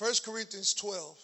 1 Corinthians 12.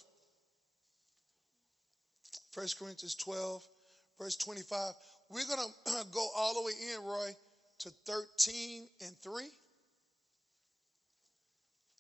1 Corinthians 12, verse 25. We're going to go all the way in, Roy, to 13 and 3.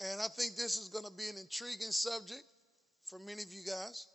And I think this is going to be an intriguing subject for many of you guys.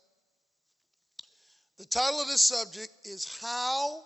The title of this subject is How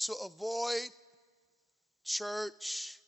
to Avoid Church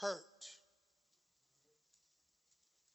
Hurt.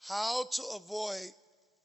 How to Avoid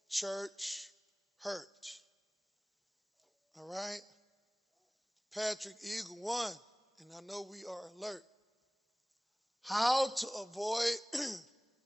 Church Hurt. All right? Patrick Eagle 1, and I know we are alert. How to avoid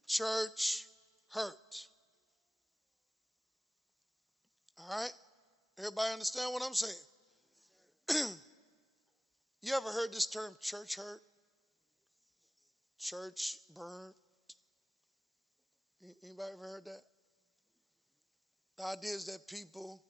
church hurt. All right? Everybody understand what I'm saying? you ever heard this term church hurt? Church burnt? Anybody ever heard that? The idea is that people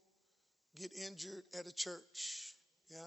get injured at a church. Yeah?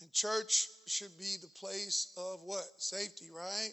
And church should be the place of what? Safety, right?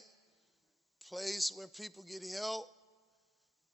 Place where people get help,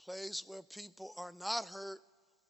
place where people are not hurt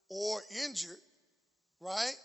or injured, right?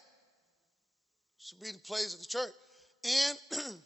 Should be the place of the church. And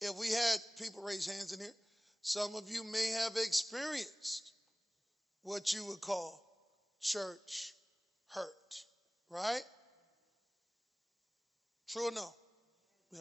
if we had people raise hands in here, some of you may have experienced what you would call church hurt, right? True or no? Yeah.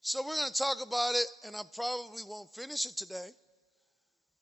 So we're going to talk about it, and I probably won't finish it today,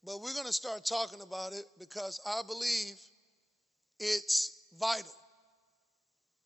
but we're going to start talking about it because I believe it's vital.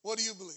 What do you believe?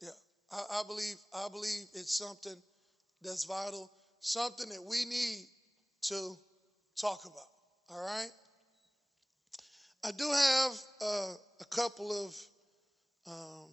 Yeah, I, I believe I believe it's something that's vital, something that we need to talk about. All right. I do have uh, a couple of um,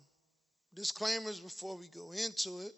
disclaimers before we go into it.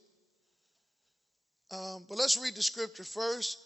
Um, but let's read the scripture first.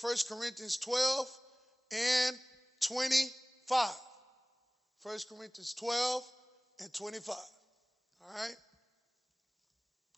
First Corinthians 12 and 25. First Corinthians 12 and 25. All right?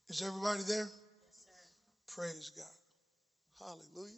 Is everybody there? Praise God. Hallelujah.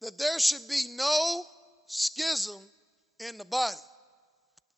That there should be no schism in the body.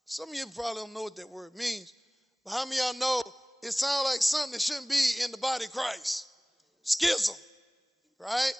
Some of you probably don't know what that word means, but how many of y'all know it sounds like something that shouldn't be in the body of Christ? Schism, right?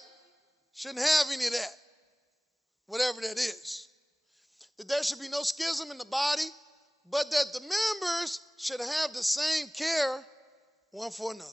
Shouldn't have any of that, whatever that is. That there should be no schism in the body, but that the members should have the same care one for another.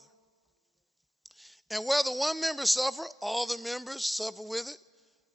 And whether one member suffer, all the members suffer with it.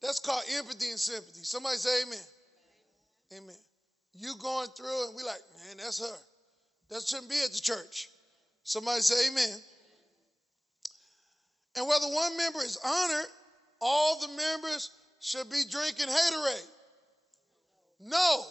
That's called empathy and sympathy. Somebody say amen. Amen. You going through and we like, man, that's her. That shouldn't be at the church. Somebody say amen. And whether one member is honored, all the members should be drinking haterade. No.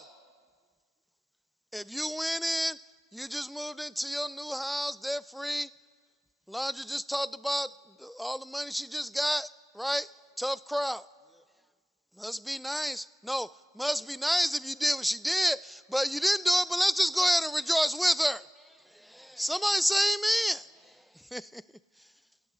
If you went in, you just moved into your new house, debt free. Laundry just talked about all the money she just got, right? Tough crowd. Must be nice. No, must be nice if you did what she did, but you didn't do it, but let's just go ahead and rejoice with her. Somebody say amen.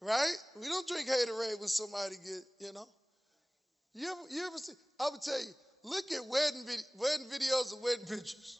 right? We don't drink haterade when somebody get, you know. You ever, you ever see, I would tell you, look at wedding, wedding videos and wedding pictures.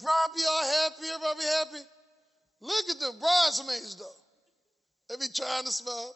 Bride be all happy, everybody be happy. Look at the bridesmaids though. They be trying to smile.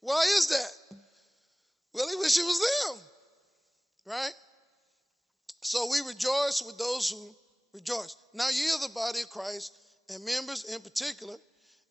Why is that? Well, he wish it was them, right? So we rejoice with those who rejoice. Now, ye are the body of Christ, and members in particular,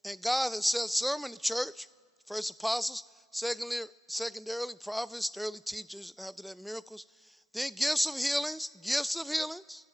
and God has set some in the church, first apostles, secondly, secondarily prophets, thirdly teachers, after that miracles. Then gifts of healings, gifts of healings.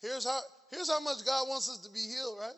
Here's how, here's how much God wants us to be healed, right?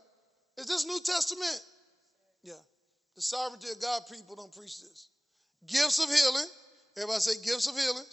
Is this New Testament? Yeah. The sovereignty of God people don't preach this. Gifts of healing. Everybody say gifts of healing.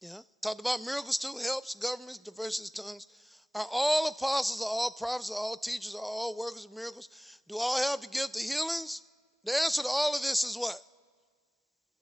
Yeah. Talked about miracles too, helps, governments, diversity of tongues. Are all apostles, are all prophets, are all teachers, are all workers of miracles? Do all have the gift of healings? The answer to all of this is what?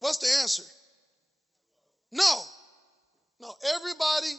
What's the answer? No. No. Everybody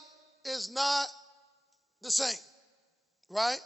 is not the same, right?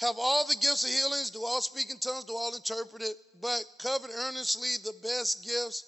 Have all the gifts of healings, do all speak in tongues, do all interpret it, but covet earnestly the best gifts,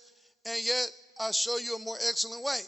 and yet I show you a more excellent way.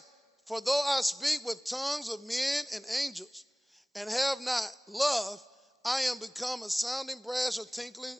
For though I speak with tongues of men and angels, and have not love, I am become a sounding brass or tinkling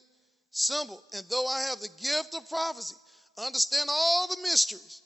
cymbal. And though I have the gift of prophecy, understand all the mysteries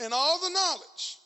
and all the knowledge.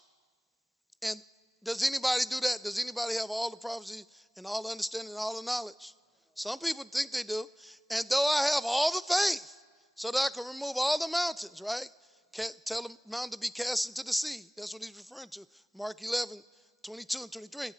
And does anybody do that? Does anybody have all the prophecy and all the understanding and all the knowledge? Some people think they do. And though I have all the faith, so that I can remove all the mountains, right? Tell the mountain to be cast into the sea. That's what he's referring to. Mark 11, 22 and 23.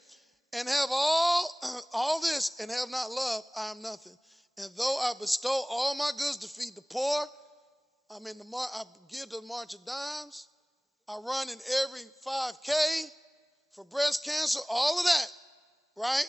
And have all, all this and have not love, I am nothing. And though I bestow all my goods to feed the poor, I mean, the mar- I give the March of Dimes, I run in every 5K for breast cancer, all of that, right?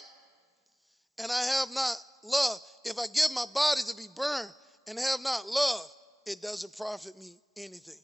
And I have not love. If I give my body to be burned and have not love, it doesn't profit me anything.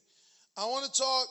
I want to talk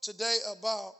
today about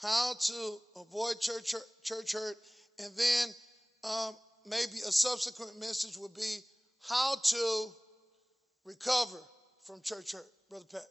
how to avoid church, church hurt, and then um, maybe a subsequent message would be how to recover from church hurt. Brother Pat.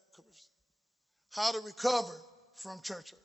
How to recover from church hurt.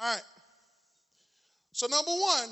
All right. So, number one,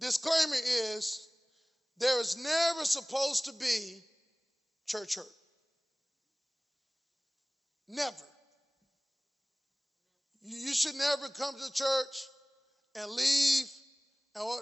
disclaimer is there is never supposed to be church hurt. Never. You should never come to church and leave. And what,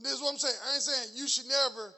this is what I'm saying. I ain't saying you should never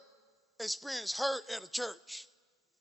experience hurt at a church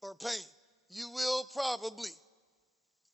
or pain. You will probably.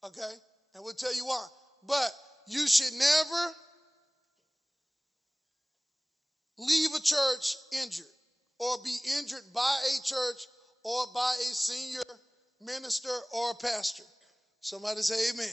Okay? And we'll tell you why. But you should never leave a church injured or be injured by a church or by a senior minister or a pastor. Somebody say amen.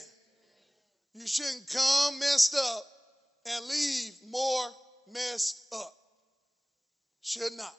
You shouldn't come messed up and leave more messed up. Should not.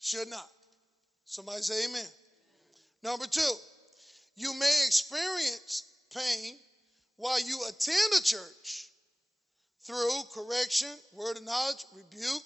Should not. Somebody say amen. Number two, you may experience pain while you attend a church through correction, word of knowledge, rebuke,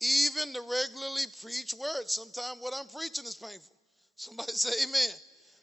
even the regularly preached word. Sometimes what I'm preaching is painful. Somebody say amen.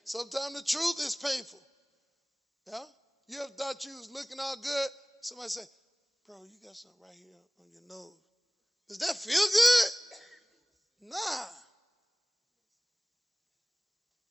Sometimes the truth is painful. Yeah? You ever thought you was looking all good? Somebody say, bro, you got something right here on your nose. Does that feel good? Nah.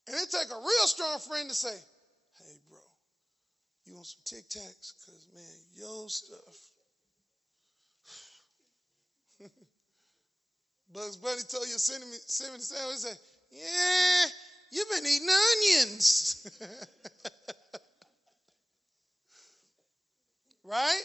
And it take a real strong friend to say, hey, bro, you want some Tic Tacs? Because, man, your stuff. Bugs Bunny told you me the sandwich. He said, yeah, you've been eating onions. right?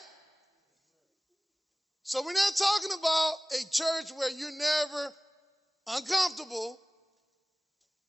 So we're not talking about a church where you're never uncomfortable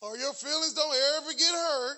or your feelings don't ever get hurt.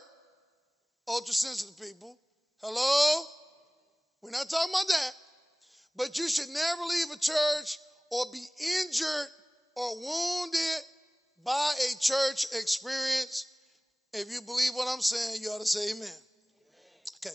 Ultra sensitive people. Hello? We're not talking about that. But you should never leave a church or be injured or wounded by a church experience. If you believe what I'm saying, you ought to say amen. Okay.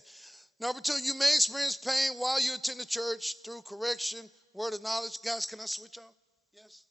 Number two, you may experience pain while you attend the church through correction, word of knowledge. Guys, can I switch off? Yes.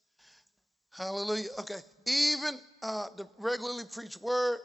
Hallelujah. Okay. Even uh, the regularly preached word,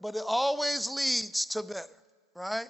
but it always leads to better, right?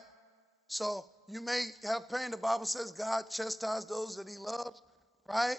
So you may have pain. The Bible says God chastises those that he loves, right?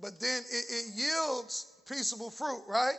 But then it, it yields peaceable fruit, right?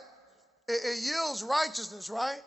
It, it yields righteousness, right?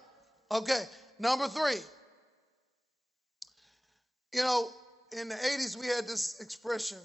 Okay, number three. You know, in the 80s, we had this expression,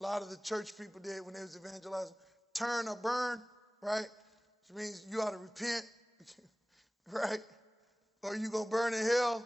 a lot of the church people did when they was evangelizing, turn or burn, right? Which means you ought to repent, right? Or you going to burn in hell,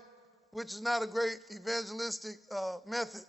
which is not a great evangelistic uh, method,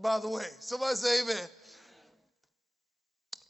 by the way. Somebody say amen.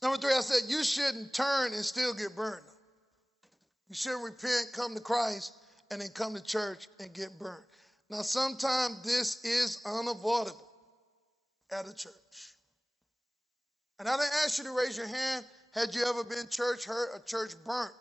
Number three, I said you shouldn't turn and still get burned. You shouldn't repent, come to Christ, and then come to church and get burned. Now, sometimes this is unavoidable at a church. And I didn't ask you to raise your hand had you ever been church hurt or church burnt?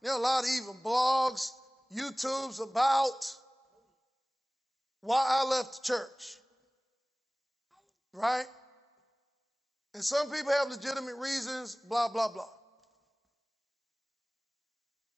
There are a lot of even blogs, YouTubes about why I left the church. Right? And some people have legitimate reasons, blah, blah, blah.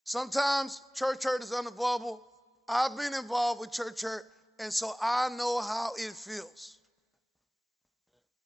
Sometimes church hurt is unavoidable. I've been involved with church hurt, and so I know how it feels.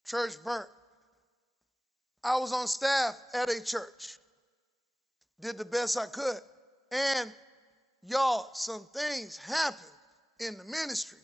Church burnt. I was on staff at a church, did the best I could. And y'all, some things happened in the ministry.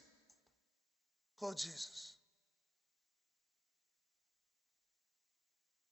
Oh, Jesus.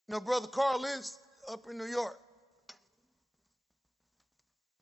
You know, Brother Carl lives up in New York.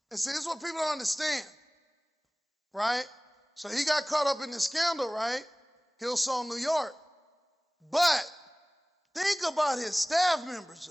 And see, this is what people don't understand, right? So he got caught up in the scandal, right? Hillsong, New York. But think about his staff members.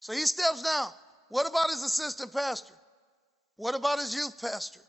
So he steps down. What about his assistant pastor? What about his youth pastor?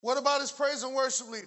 What about his praise and worship leader?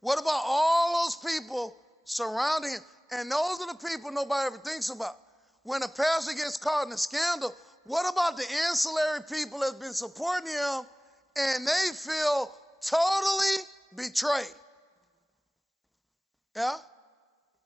What about all those people surrounding him? And those are the people nobody ever thinks about. When a pastor gets caught in a scandal, what about the ancillary people that's been supporting him and they feel totally betrayed? Yeah?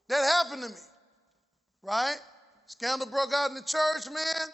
That happened to me, right? Scandal broke out in the church, man.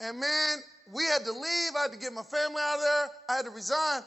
And man, we had to leave. I had to get my family out of there. I had to resign.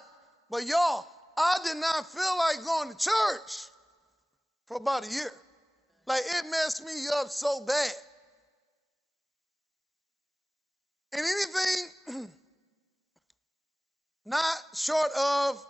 But y'all, I did not feel like going to church for about a year. Like it messed me up so bad. And anything not short of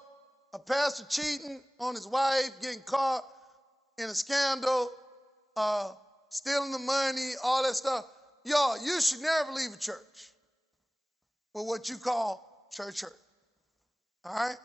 a pastor cheating on his wife, getting caught in a scandal, uh, stealing the money, all that stuff. Y'all, you should never leave a church with what you call church hurt. All right?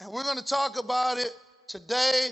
And we're going to talk about it today.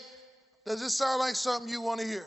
Does this sound like something you want to hear?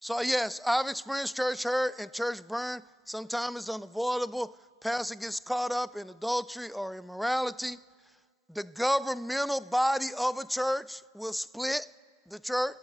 So, yes, I've experienced church hurt and church burn. Sometimes it's unavoidable. Pastor gets caught up in adultery or immorality. The governmental body of a church will split the church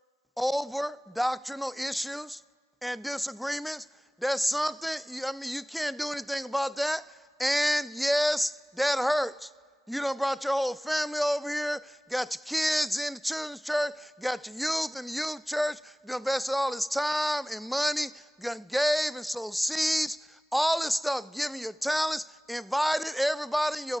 over doctrinal issues and disagreements. That's something, I mean, you can't do anything about that. And yes, that hurts. You done brought your whole family over here, got your kids in the children's church, got your youth in the youth church, you invested all this time and money, done gave and sowed seeds, all this stuff, giving your talents, invited everybody in your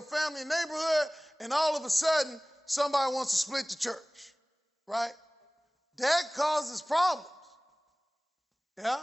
family and neighborhood, and all of a sudden, somebody wants to split the church, right? That causes problems. Yeah?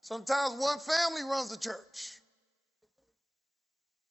Sometimes one family runs the church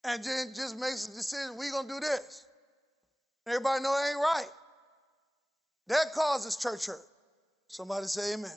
and then just makes a decision, we gonna do this. Everybody know it ain't right. That causes church hurt. Somebody say amen.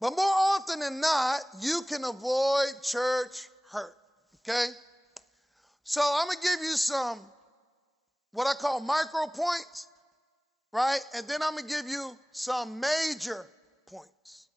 But more often than not, you can avoid church hurt. Okay? So I'm gonna give you some what I call micro points, right? And then I'm gonna give you some major points.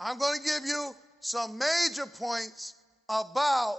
I'm gonna give you some major points about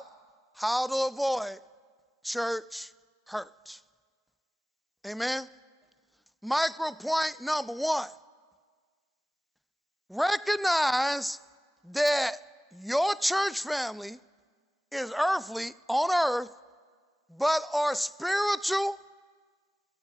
how to avoid church hurt. Amen. Micro point number one recognize that your church family is earthly on earth, but are spiritual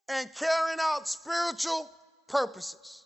and carrying out spiritual purposes.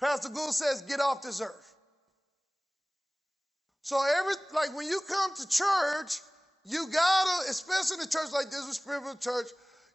Pastor Gould says, get off this earth. So every like when you come to church, you gotta, especially in a church like this, a spiritual church,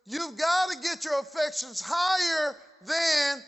you've got to get your affections higher than,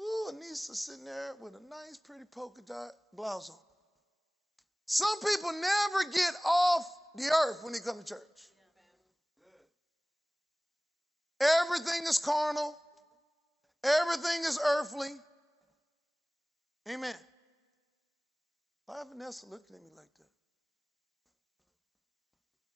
ooh, Anissa sitting there with a nice, pretty polka dot blouse on. Some people never get off the earth when they come to church. Everything is carnal. Everything is earthly. Amen. Why Vanessa looking at me like that?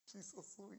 She's so sweet.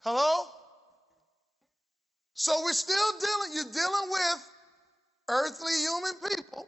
Hello? So we're still dealing, you're dealing with earthly human people,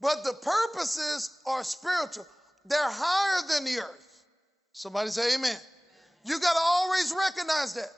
but the purposes are spiritual. They're higher than the earth. Somebody say amen. You got to always recognize that.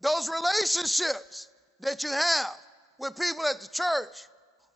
Those relationships that you have with people at the church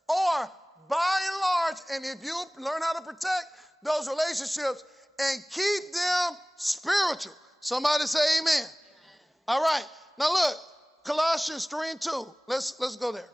or by and large, and if you learn how to protect those relationships and keep them spiritual. Somebody say amen. amen. All right. Now look, Colossians 3 and 2. Let's let's go there.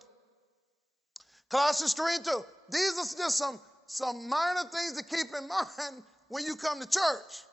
Colossians 3 and 2. These are just some, some minor things to keep in mind when you come to church.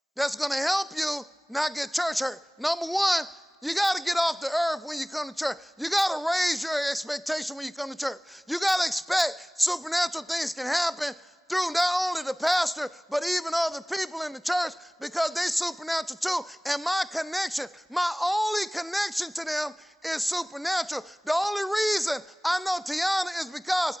That's going to help you not get church hurt. Number one, you got to get off the earth when you come to church. You got to raise your expectation when you come to church. You got to expect supernatural things can happen through not only the pastor, but even other people in the church because they supernatural too. And my connection, my only connection to them is supernatural. The only reason I know Tiana is because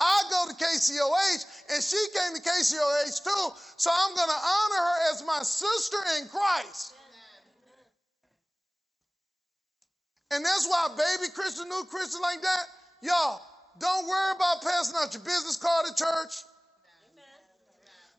I go to KCOH and she came to KCOH too. So I'm going to honor her as my sister in Christ. And that's why baby Christian, new Christian like that, y'all, don't worry about passing out your business card at church.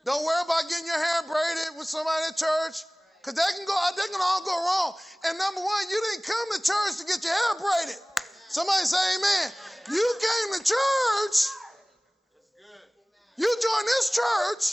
Don't worry about getting your hair braided with somebody at church. Because they can go, they can all go wrong. And number one, you didn't come to church to get your hair braided. Somebody say amen. You came to church. You joined this church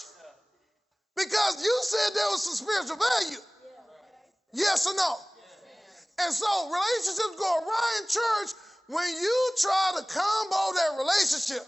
because you said there was some spiritual value. Yes or no? And so relationships go awry in church when you try to combo that relationship.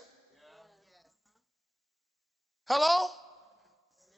Hello?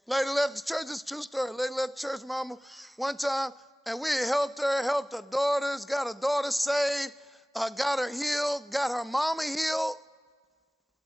Lady left the church, it's a true story. Lady left the church, mama, one time, and we helped her, helped her daughters, got her daughter saved, uh, got her healed, got her mama healed,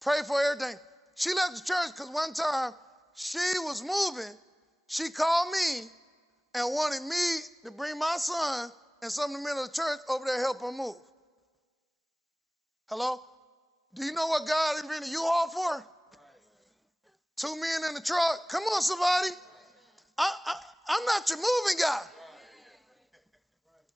pray for everything. She left the church because one time she was moving. She called me and wanted me to bring my son and some of the men of the church over there help her move. Hello? Do you know what God invented you all for? Two men in the truck. Come on, somebody. I, I, I'm not your moving guy.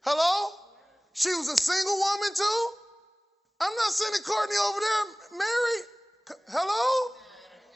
Hello? She was a single woman too? I'm not sending Courtney over there married. Hello?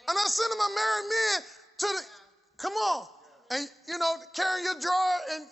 I'm not sending my married men to the. Come on. And, you know, carrying your drawer and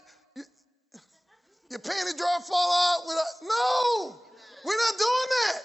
your panty drawer fall out with a. No! We're not doing that.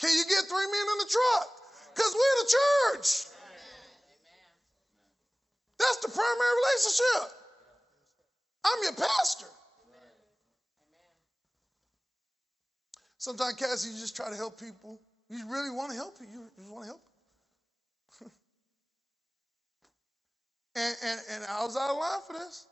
Can you get three men in the truck? Because we're the church. That's the primary relationship. I'm your pastor. Sometimes, Cassie, you just try to help people. You really want to help. You just want to help. and, and, and I was out of line for this.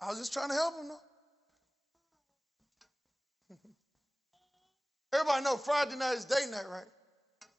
I was just trying to help him, though. Everybody know Friday night is date night, right?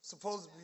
Supposed to be.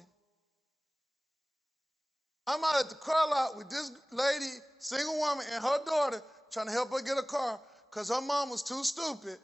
I'm out at the car lot with this lady, single woman, and her daughter trying to help her get a car because her mom was too stupid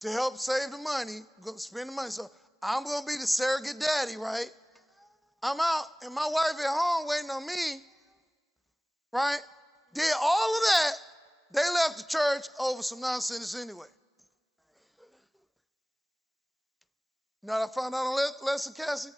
to help save the money, spend the money. So I'm going to be the surrogate daddy, right? I'm out, and my wife at home waiting on me, right? Did all of that. They left the church over some nonsense anyway. You know what I found out on Lesson Cassie?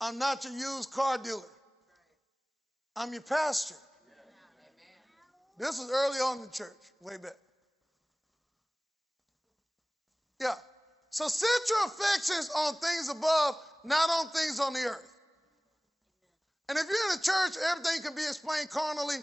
I'm not your used car dealer. I'm your pastor. This was early on in the church, way back. Yeah. So set your affections on things above, not on things on the earth. And if you're in a church, everything can be explained carnally,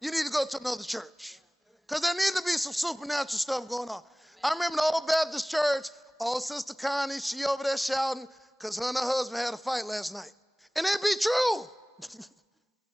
you need to go to another church. Because there need to be some supernatural stuff going on. I remember the old Baptist church, old Sister Connie, she over there shouting because her and her husband had a fight last night. And it be true.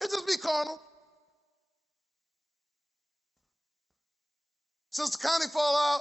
it just be carnal. Sister Connie fall out,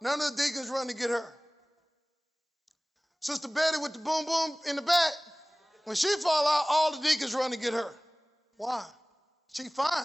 none of the deacons run to get her. Sister Betty with the boom boom in the back, when she fall out, all the deacons run to get her. Why? She fine.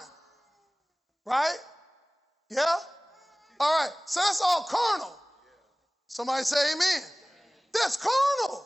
Right? Yeah? All right. So that's all carnal. Somebody say amen. That's carnal.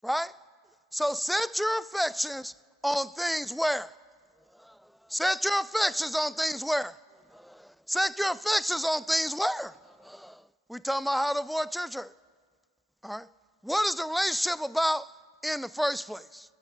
Right? So set your affections on things where? Set your affections on things where? Set your affections on things where? We talking about how to avoid church hurt. All right. What is the relationship about in the first place?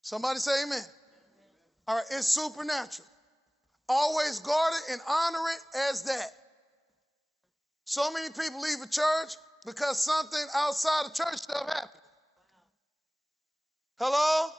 Somebody say amen. All right, it's supernatural. Always guard it and honor it as that. So many people leave a church because something outside of church stuff happened. Hello?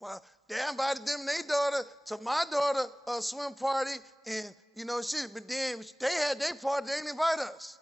Well, they invited them and their daughter to my daughter a swim party, and you know, she but then they had their party, they didn't invite us.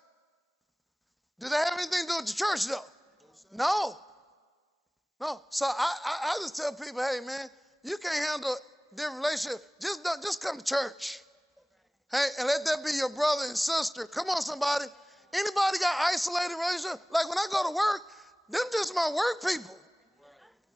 Do they have anything to do with the church though? No. No. So I, I, I just tell people, hey man, you can't handle different relationship. Just don't just come to church. Hey, and let that be your brother and sister. Come on, somebody. Anybody got isolated relationship? Like when I go to work, them just my work people.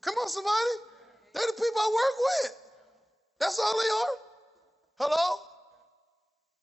Come on, somebody. They're the people I work with. That's all they are. Hello?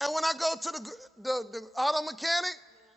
And when I go to the, the, the auto mechanic,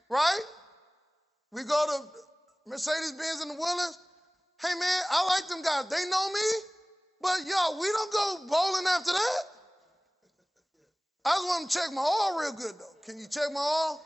right? We go to Mercedes Benz in the Woodlands. Hey man, I like them guys. They know me, but y'all, we don't go bowling after that. I just want to check my oil real good though. Can you check my oil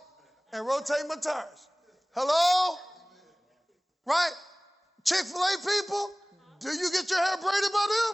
and rotate my tires? Hello? Right? Chick fil A people, do you get your hair braided by them?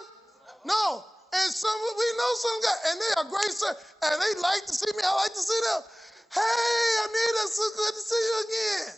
No. And some we know some guys, and they are great, sir, and they like to see me. I like to see them. Hey, Anita, so good to see you again.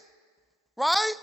Right?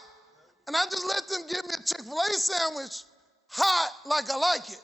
And I just let them give me a Chick-fil-A sandwich hot like I like it.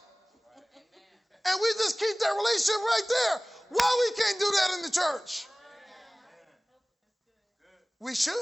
And we just keep that relationship right there. Why we can't do that in the church? We should.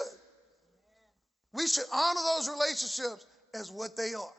We should honor those relationships as what they are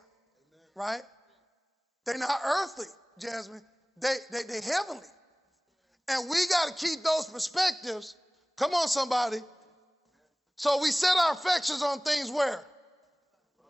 right? They're not earthly, Jasmine. They, they, they heavenly. And we got to keep those perspectives. Come on, somebody. So we set our affections on things where?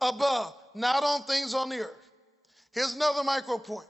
Above, not on things on the earth. Here's another micro point.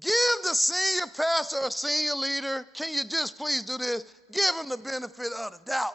Give the senior pastor or senior leader, can you just please do this? Give them the benefit of the doubt.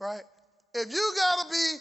Right? If you got to be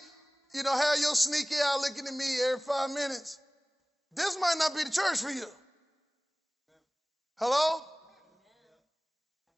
you know, have your sneaky eye looking at me every five minutes, this might not be the church for you. Hello?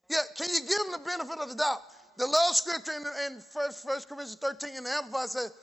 Yeah, can you give them the benefit of the doubt? The love scripture in, in 1, Corinthians 13 in the Amplified says,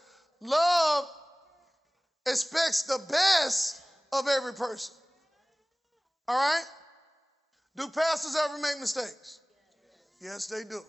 love expects the best of every person. All right? Do pastors ever make mistakes? Yes, they do.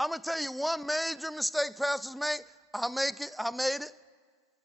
I'm going to tell you one major mistake pastors make I make it, I made it,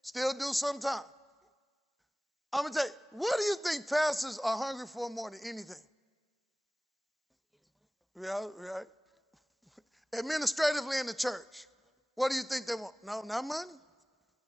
still do sometime. I'm gonna tell you, what do you think pastors are hungry for more than anything? Yeah, right. Administratively in the church, what do you think they want? No, not money.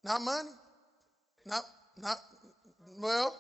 Not money. Not, not, well,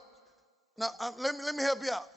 now, uh, let, me, let me help you out.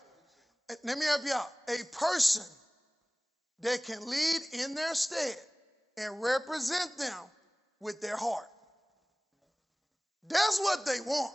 Let me help you out. A person that can lead in their stead and represent them with their heart. That's what they want.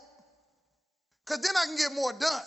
Because then I can get more done.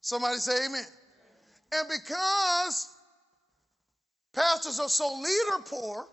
Somebody say amen. And because pastors are so leader poor,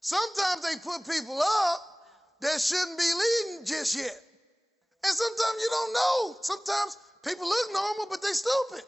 sometimes they put people up that shouldn't be leading just yet. And sometimes you don't know. Sometimes people look normal, but they stupid.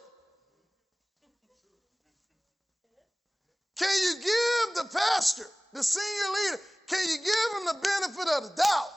Can you give the pastor the senior leader, can you give him the benefit of the doubt?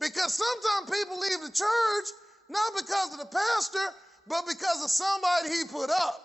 Because sometimes people leave the church not because of the pastor, but because of somebody he put up.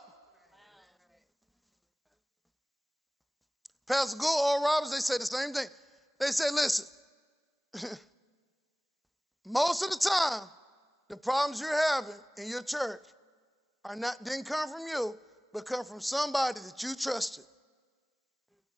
Pastor Gould, Oral Roberts, they say the same thing. They say, listen, most of the time, the problems you're having in your church are not didn't come from you, but come from somebody that you trusted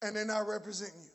and they're not representing you.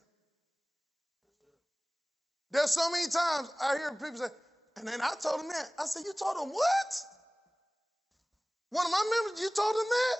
There's so many times I hear people say, and then I told them that. I said, You told them what? One of my members, you told them that?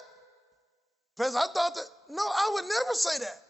Because I thought that, no, I would never say that.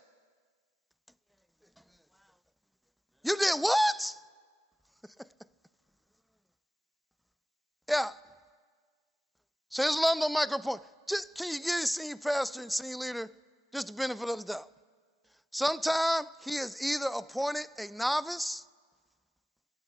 You did what? yeah. So here's another micro point. Just, can you give your senior pastor and senior leader just the benefit of the doubt? Sometimes he has either appointed a novice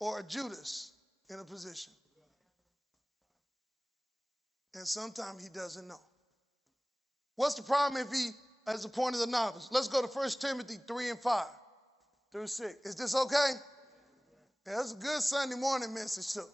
or a Judas in a position. And sometimes he doesn't know. What's the problem if he has appointed a novice? Let's go to 1 Timothy 3 and 5 through 6. Is this okay? That's a good Sunday morning message, too.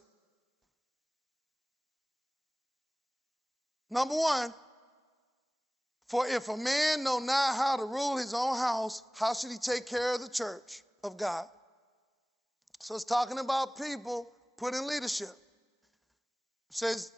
Number one, for if a man know not how to rule his own house, how should he take care of the church of God? So it's talking about people put in leadership. It says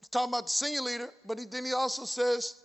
it's talking about the senior leader, but he, then he also says,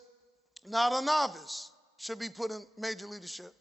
not a novice should be put in major leadership.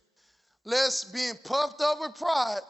Lest being puffed up with pride,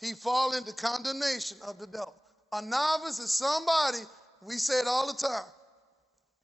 he fall into condemnation of the devil. A novice is somebody, we say it all the time,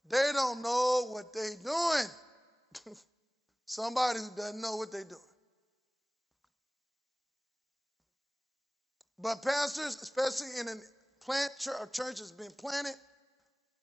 they don't know what they're doing. somebody who doesn't know what they're doing. But pastors, especially in a plant church, a church that's been planted,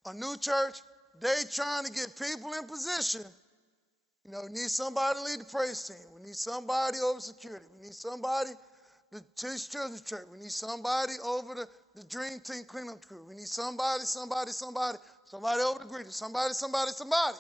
a new church, they trying to get people in position. You know, we need somebody to lead the praise team. We need somebody over security. We need somebody to teach children's church. We need somebody over the, the dream team cleanup crew. We need somebody, somebody, somebody, somebody over the greeter. Somebody, somebody, somebody.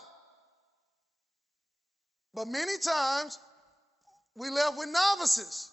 But many times we left with novices.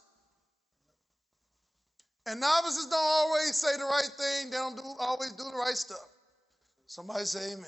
And novices don't always say the right thing. They don't do, always do the right stuff. Somebody say amen.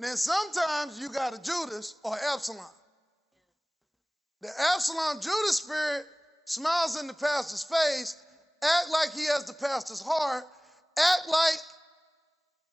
Then sometimes you got a Judas or Absalom. The Absalom Judas spirit smiles in the pastor's face, act like he has the pastor's heart, act like,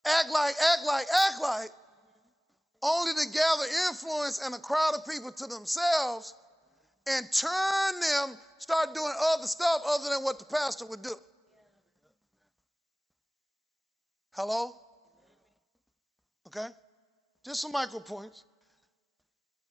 act like, act like, act like, only to gather influence and a crowd of people to themselves and turn them, start doing other stuff other than what the pastor would do. Hello? Okay? Just some micro points.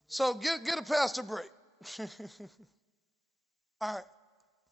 So get, get a pastor break. All right.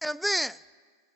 And then,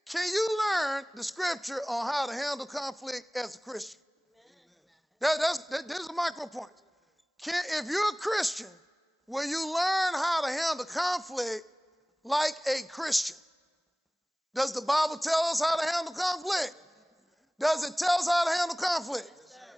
can you learn the scripture on how to handle conflict as a Christian? That, that's, that, there's a micro point. Can, if you're a Christian, will you learn how to handle conflict like a Christian? Does the Bible tell us how to handle conflict? Does it tell us how to handle conflict?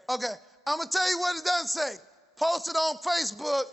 Okay. I'm going to tell you what it doesn't say. Post it on Facebook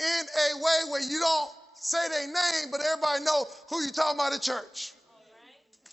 in a way where you don't say their name, but everybody know who you talking about at church.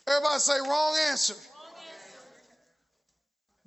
Everybody say wrong answer.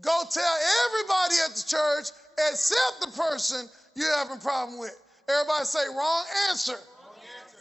Go tell everybody at the church except the person you're having a problem with. Everybody say wrong answer. wrong answer.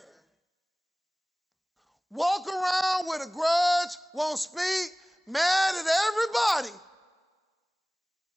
Walk around with a grudge, won't speak, mad at everybody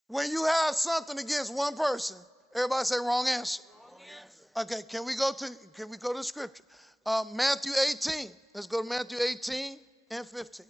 when you have something against one person, everybody say wrong answer. Wrong answer. Okay, can we go to can we go to scripture? Uh, Matthew 18. Let's go to Matthew 18 and 15.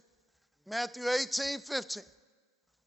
Matthew 18, 15.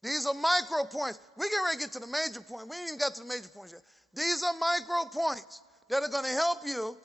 These are micro points. We get ready to get to the major point. We ain't even got to the major points yet. These are micro points that are going to help you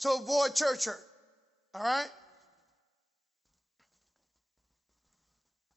to avoid church hurt. All right?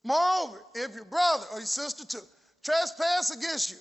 Moreover, if your brother or your sister too trespass against you,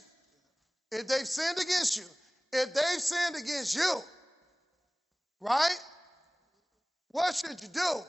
if they've sinned against you, if they've sinned against you, right? What should you do?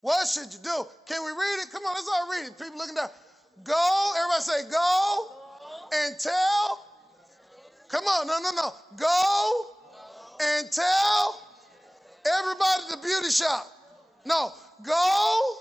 What should you do? Can we read it? Come on, let's all read it. People looking down. Go, everybody say, go and tell. Come on, no, no, no. Go and tell everybody the beauty shop. No, go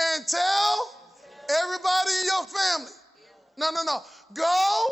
and tell Everybody in your family. No, no, no. Go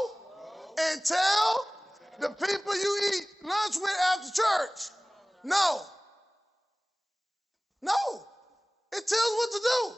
and tell the people you eat lunch with after church. No. No. It tells what to do.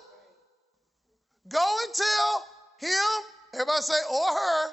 Go and tell him, everybody say, or her,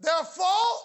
their fault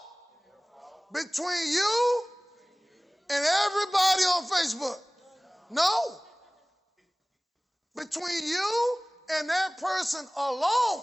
between you and everybody on Facebook. No. Between you and that person alone.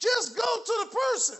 Just go to the person.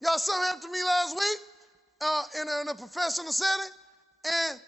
Y'all, something happened to me last week uh, in, a, in a professional setting, and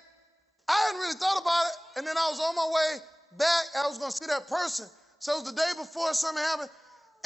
I hadn't really thought about it. And then I was on my way back. I was going to see that person. So it was the day before something happened.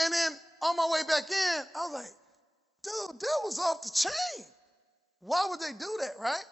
And then on my way back in, I was like, dude, that was off the chain. Why would they do that, right?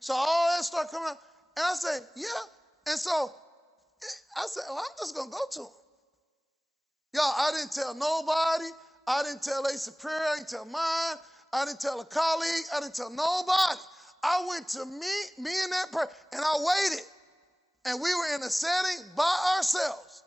So all that started coming out. And I said, yeah. And so I said, well, I'm just going to go to him. Y'all, I didn't tell nobody. I didn't tell a superior. I didn't tell mine. I didn't tell a colleague. I didn't tell nobody. I went to meet me and that prayer, and I waited. And we were in a setting by ourselves.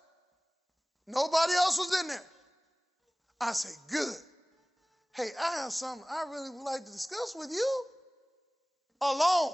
Nobody else was in there. I say, good. Hey, I have something I really would like to discuss with you alone.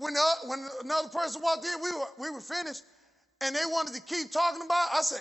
When, the, when another person walked in, we were, we were finished, and they wanted to keep talking about it. I said,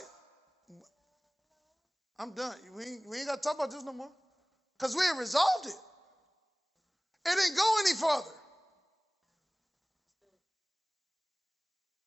I'm done. We ain't, we ain't got to talk about this no more. Because we had resolved it. It didn't go any further.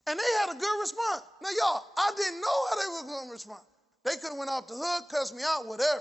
And they had a good response. Now, y'all, I didn't know how they were going to respond. They could have went off the hook, cussed me out, whatever.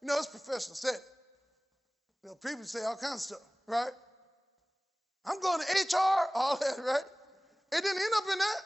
You know, it's professional setting. You know, people say all kinds of stuff, right? I'm going to HR, all that, right? It didn't end up in that.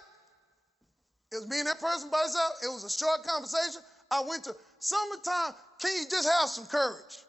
It was me and that person by itself. It was a short conversation. I went to summertime. Can you just have some courage?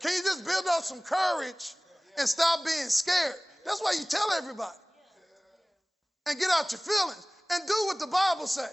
Can you just build up some courage and stop being scared? That's why you tell everybody. And get out your feelings and do what the Bible say.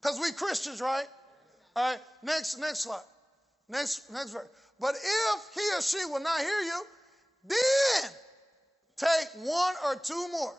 Because we Christians, right? All right, next, next slide. Next, next verse. But if he or she will not hear you, then take one or two more.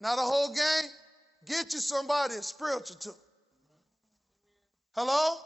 Not a whole gang. Get you somebody that's spiritual too. Hello?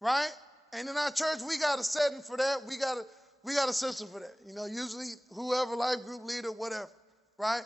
Right? And in our church, we got a setting for that. We got a we got a system for that. You know, usually whoever, life group leader, whatever, right?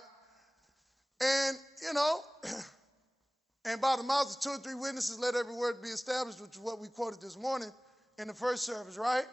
And, you know, and by the mouths of two or three witnesses, let every word be established, which is what we quoted this morning in the first service, right?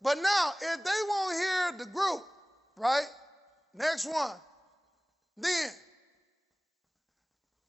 But now, if they won't hear the group, right? Next one. Then,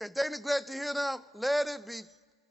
if they neglect to hear them, let it be,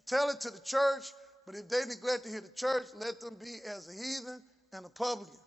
tell it to the church. But if they neglect to hear the church, let them be as a heathen and a publican.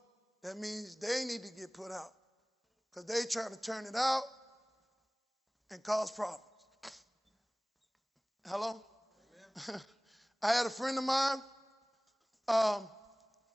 That means they need to get put out because they trying to turn it out and cause problems. Hello? I had a friend of mine. Um,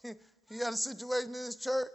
he, he had a situation in his church.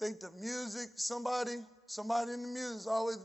Think the music, somebody, somebody in the music always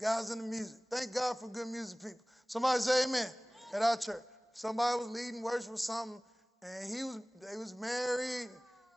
guys in the music. Thank God for good music people. Somebody say amen at our church. Somebody was leading worship or something, and he was they was married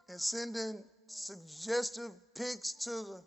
and sending suggestive pics to the,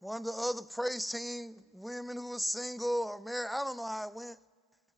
one of the other praise team women who was single or married. I don't know how it went.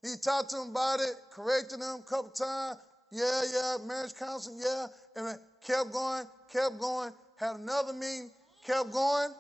He talked to them about it, corrected them a couple times. Yeah, yeah, marriage counseling, yeah. And kept going, kept going. Had another meeting, kept going,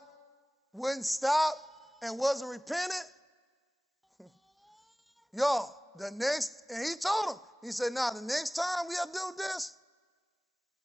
wouldn't stop, and wasn't repentant. Y'all, the next, and he told him, he said, now the next time we have do this,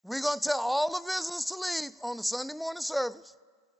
we're going to tell all the visitors to leave on the Sunday morning service.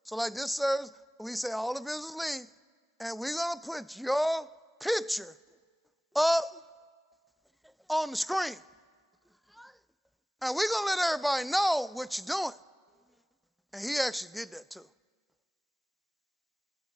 So, like this service, we say all the visitors leave, and we're going to put your picture up on the screen. And we're going to let everybody know what you're doing. And he actually did that too.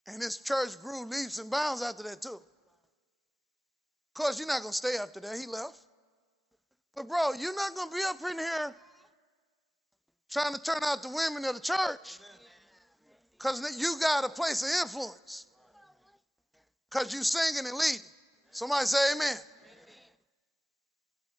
And his church grew leaps and bounds after that too. Of course, you're not going to stay after that. He left. But, bro, you're not going to be up in here trying to turn out the women of the church because you got a place of influence because you singing and leading. Somebody say amen. amen.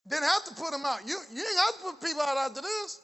Didn't have to put them out. You, you ain't got to put people out after this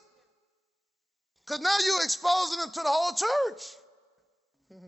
because now you're exposing them to the whole church.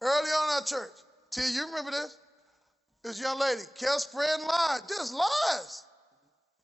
Early on our church, till you remember this, this young lady kept spreading lies, just lies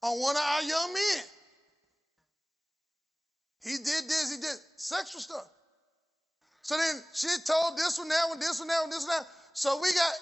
on one of our young men. He did this, he did sexual stuff. So then she told this one, that one, this one, that one, this one, that. So we got,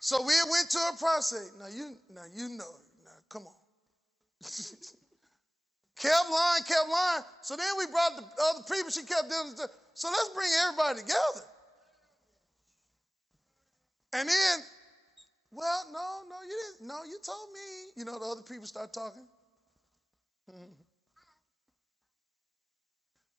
so we went to a process. Now you, now you know, now come on. kept lying, kept lying. So then we brought the other people. She kept doing. So let's bring everybody together. And then, well, no, no, you didn't. No, you told me. You know, the other people start talking.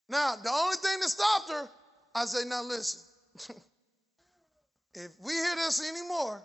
Now, the only thing that stopped her, I say, now listen. if we hear this anymore,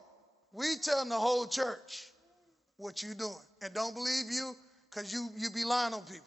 we telling the whole church what you doing. And don't believe you, because you, you be lying on people.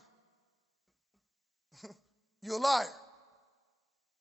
You're a liar.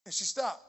And she stopped.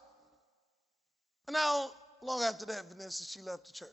And now, long after that, Vanessa, she left the church.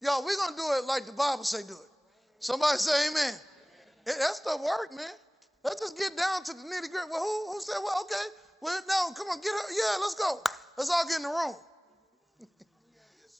Y'all, we're going to do it like the Bible say do it. Somebody say amen. amen. That stuff work, man. Let's just get down to the nitty gritty. Well, who, who said, well, okay. Well, no, come on, get her. Yeah, let's go. Let's all get in the room.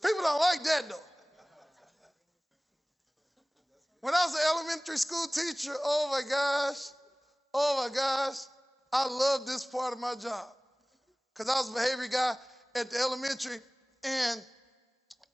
People don't like that though. When I was an elementary school teacher, oh my gosh, oh my gosh, I love this part of my job. Because I was a behavior guy at the elementary, and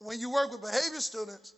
when you work with behavior students,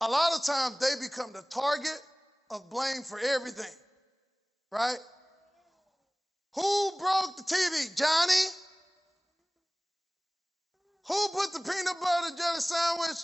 a lot of times they become the target of blame for everything, right? Who broke the TV? Johnny? Who put the peanut butter jelly sandwich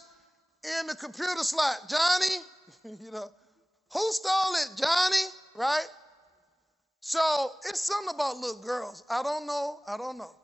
in the computer slot? Johnny? you know, who stole it? Johnny? Right? So it's something about little girls. I don't know. I don't know.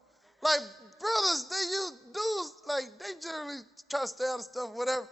Like brothers, they use dudes like they generally try to stay out of stuff, whatever.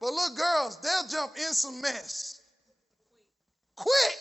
But little girls, they'll jump in some mess. Quick.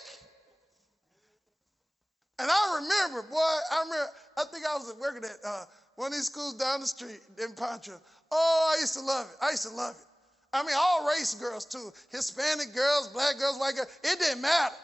And I remember, boy, I remember, I think I was working at uh, one of these schools down the street in Poncho. Oh, I used to love it. I used to love it. I mean, all race girls too. Hispanic girls, black girls, white girls. It didn't matter.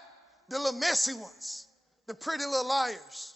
The little messy ones, the pretty little liars.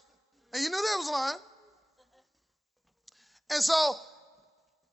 And you knew they was lying. And so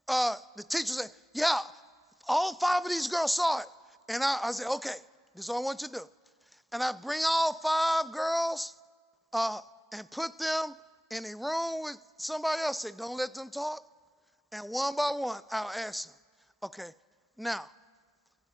uh, the teacher said, Yeah, all five of these girls saw it. And I, I said, Okay, this is what I want you to do. And I bring all five girls uh, and put them in a room with somebody else. Say, Don't let them talk. And one by one, I'll ask them, Okay, now,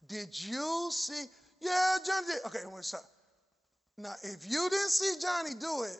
did you see? Yeah, Johnny did. Okay, wait, stop. Now, if you didn't see Johnny do it,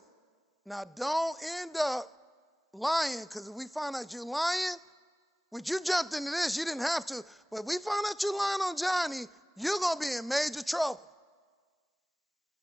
now don't end up lying, because if we find out you're lying, which you jumped into this, you didn't have to, but we find out you're lying on Johnny, you're going to be in major trouble.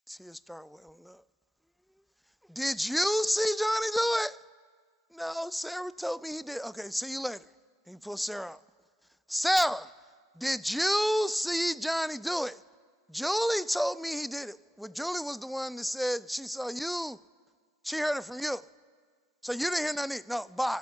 Tears start welling up. Did you see Johnny do it? No, Sarah told me he did. Okay, see you later. He pulls Sarah out. Sarah, did you see Johnny do it? Julie told me he did it. Well, Julie was the one that said she saw you. She heard it from you. So you didn't hear nothing. No, bye.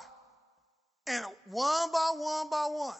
And one by one by one,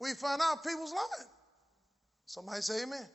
we find out people's lying. Somebody say amen. amen.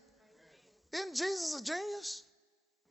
Isn't Jesus a genius?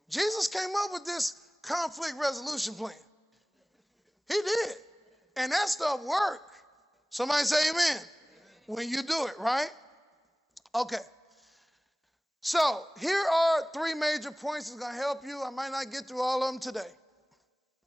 Jesus came up with this conflict resolution plan. He did. And that stuff worked. Somebody say amen. amen. When you do it, right? Okay. So here are three major points that's going to help you. I might not get through all of them today.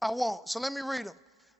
I won't. So let me read them.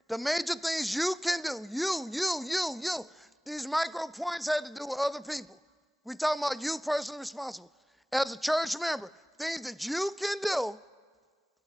The major things you can do, you, you, you, you. These micro points had to do with other people. we talking about you personally responsible. As a church member, things that you can do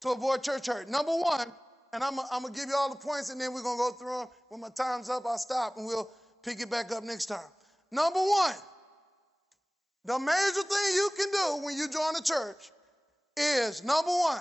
to avoid church hurt. Number one, and I'm, going to give you all the points and then we're going to go through them. When my time's up, I'll stop and we'll pick it back up next time. Number one, the major thing you can do when you join a church is number one,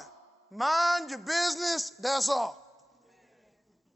mind your business, that's all.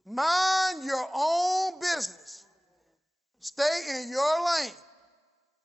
Mind your own business. Stay in your lane.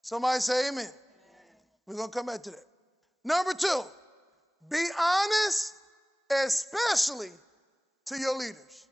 Somebody say amen. amen. We're going to come back to that. Number two, be honest, especially to your leaders.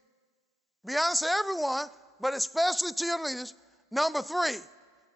Be honest to everyone, but especially to your leaders. Number three,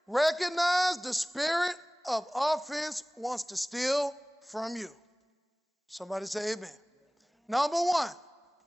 recognize the spirit of offense wants to steal from you. Somebody say amen. Number one,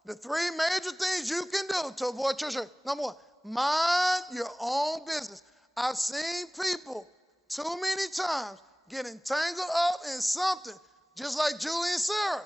the three major things you can do to avoid church. Number one, mind your own business. I've seen people too many times get entangled up in something, just like Julie and Sarah.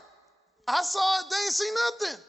I saw it, they didn't see nothing.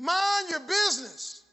Mind your business.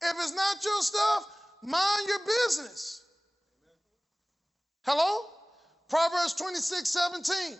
If it's not your stuff, mind your business. Hello? Proverbs 26, 17.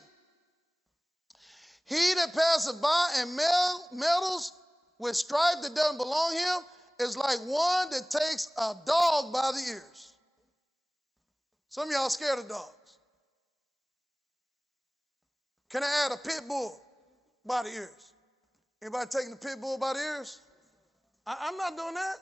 He that passeth by and meddles with strife that doesn't belong him is like one that takes a dog by the ears. Some of y'all scared of dogs. Can I add a pit bull by the ears? Anybody taking the pit bull by the ears? I, am not doing that.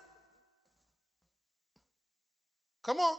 Come on.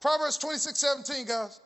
Proverbs 26, 17, guys.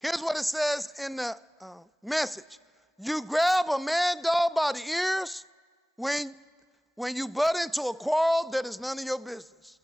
Here's what it says in the uh, message. You grab a mad dog by the ears when, when you butt into a quarrel that is none of your business.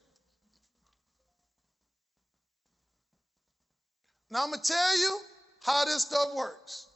Now I'm going to tell you how this stuff works.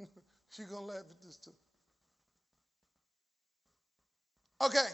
She's going to laugh at this too. Okay.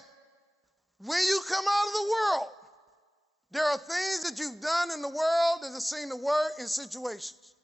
When you come out of the world, there are things that you've done in the world that have seen the work in situations.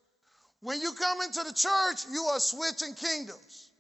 When you come into the church, you are switching kingdoms.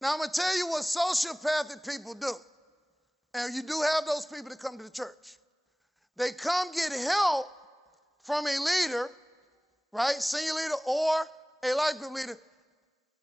Now, I'm going to tell you what sociopathic people do. And you do have those people that come to the church. They come get help from a leader, right? Senior leader or a life group leader.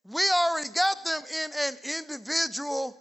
We already got them in an individual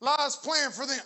lives plan for them.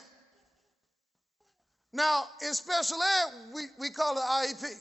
Now, in special ed, we, we call it IEP,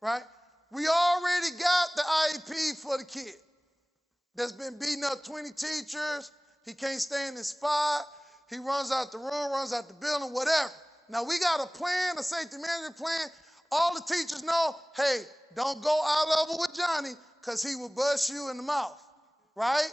right? We already got the IEP for the kid that's been beating up 20 teachers. He can't stay in his spot. He runs out the room, runs out the building, whatever. Now, we got a plan, a safety management plan. All the teachers know hey, don't go eye level with Johnny because he will bust you in the mouth, right?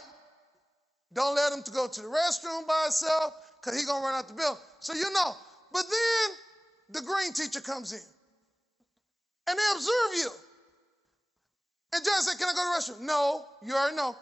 Don't let him to go to the restroom by himself because he's going to run out the building. So you know. But then the green teacher comes in and they observe you. And Johnny said, Can I go to the restroom? No, you already know.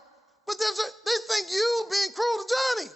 But they think you being cruel to Johnny.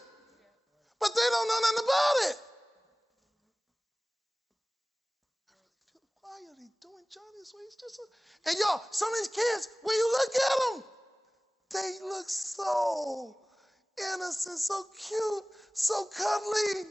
But they don't know nothing about it. Why are they doing Johnny this way? He's just a... And y'all, some of these kids, when you look at them, they look so innocent, so cute, so cuddly.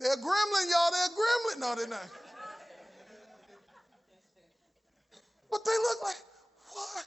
They're gremlin, y'all. They're gremlin. No, they're not. But they look like, why?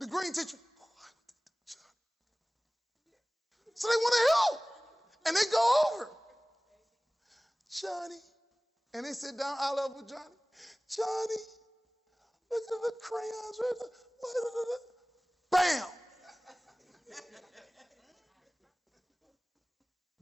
The green teacher? So they want to help. And they go over. Johnny. And they sit down eye level with Johnny. Johnny, look at the crayons. Bam.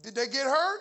Did they get hurt?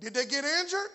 Did they get injured?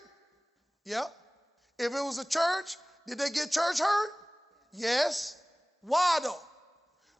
Yep. If it was a church, did they get church hurt? Yes. Why though?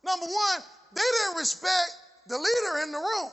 Number one, they didn't respect the leader in the room.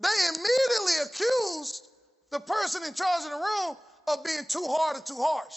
They immediately accused the person in charge of the room of being too hard or too harsh,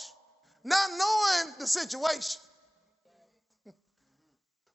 not knowing the situation.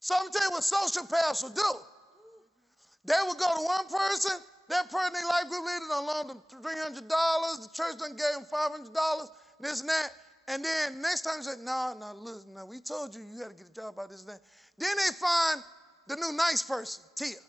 So I'm tell you what sociopaths will do. They will go to one person, that person, their life group leader, done loaned them $300, the church done gave them $500, this and that. And then next time they said, no, no, listen, no, we told you you had to get a job by this and that. Then they find the new nice person, Tia.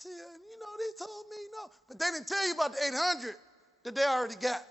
Tia, you know, they told me no. But they didn't tell you about the 800 that they already got.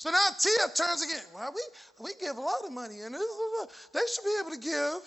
So now Tia turns again. Well, we, we give a lot of money, and they should be able to give.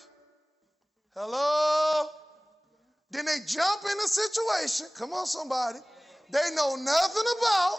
Hello? Then they jump in a situation. Come on, somebody. They know nothing about.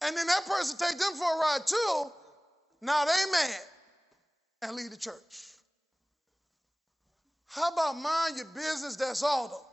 And then that person take them for a ride too. Now they mad and leave the church. How about mind your business? That's all though.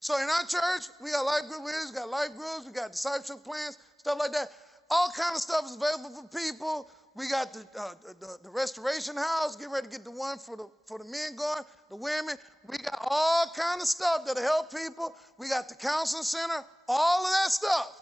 So in our church, we got life group leaders, we got life groups, we got discipleship plans, stuff like that. All kind of stuff is available for people. We got the, uh, the, the, restoration house, get ready to get the one for the, for the men going, the women. We got all kind of stuff that'll help people. We got the counseling center, all of that stuff,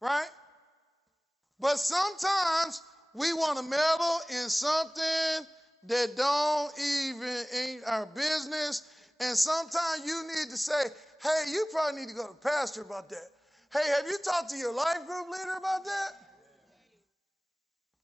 right? But sometimes we want to meddle in something that don't even ain't our business. And sometimes you need to say, hey, you probably need to go to the pastor about that. Hey, have you talked to your life group leader about that?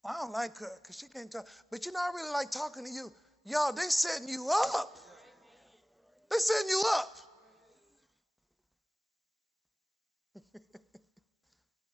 I don't like her because she can't talk. But you know, I really like talking to you. Y'all, they setting you up. They setting you up.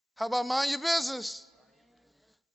How about mind your business?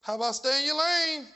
How about stay in your lane?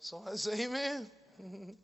So I say, Amen.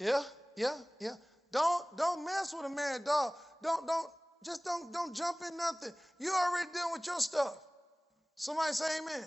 yeah, yeah, yeah. Don't don't mess with a man, dog. Don't don't just don't don't jump in nothing. You already dealing with your stuff. Somebody say Amen.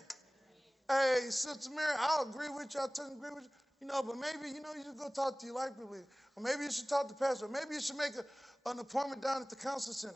Hey, Sister Mary, I'll agree with you. I totally agree with you. You know, but maybe, you know, you should go talk to your life leader. Or maybe you should talk to pastor. Or maybe you should make a, an appointment down at the council center.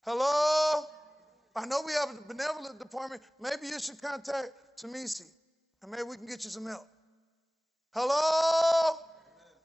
Hello? I know we have a benevolent department. Maybe you should contact Tamisi, and maybe we can get you some help. Hello?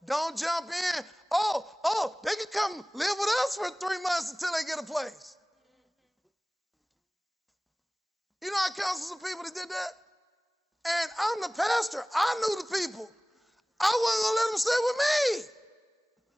Don't jump in. Oh, oh, they can come live with us for three months until they get a place. You know, I counsel some people that did that. And I'm the pastor. I knew the people. I wasn't gonna let them stay with me.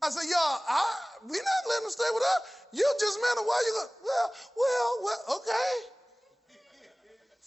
I said, y'all, I, we not letting them stay with us. You just met them. Why you go? Well, well, well, okay.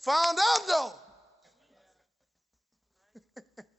Found out though.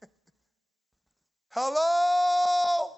Hello?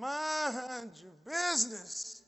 Mind your business.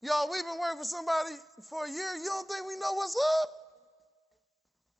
Y'all, we've been working for somebody for a year. You don't think we know what's up?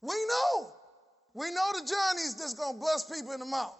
We know. We know the Johnnies that's going to bust people in the mouth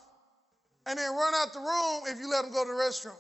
and then run out the room if you let them go to the restroom.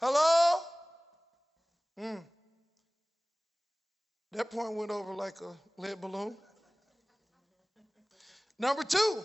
Hello? Mm. That point went over like a lead balloon. Number two,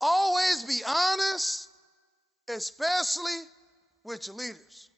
always be honest, especially with your leaders.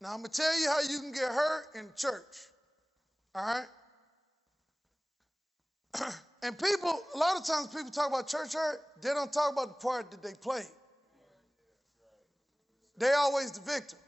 Now, I'm going to tell you how you can get hurt in church. All right? and people, a lot of times people talk about church hurt, they don't talk about the part that they played. They always the victim.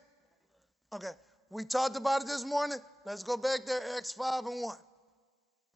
Okay, we talked about it this morning. Let's go back there, Acts 5 and 1.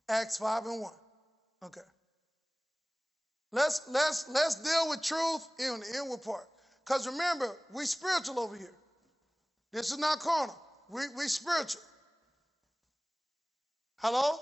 Acts 5 and 1. Okay. Let's let's let's deal with truth in the inward part. Because remember, we spiritual over here. This is not carnal. We we spiritual. Hello?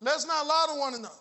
Let's not lie to one another.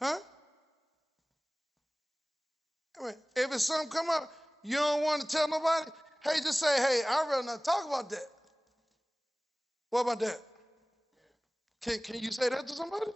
Huh? If it's something come up, you don't want to tell nobody, hey, just say, hey, I'd rather not talk about that. What about that? Can, can you say that to somebody?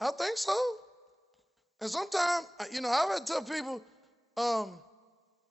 I think so. And sometimes, you know, I've had to tell people, um,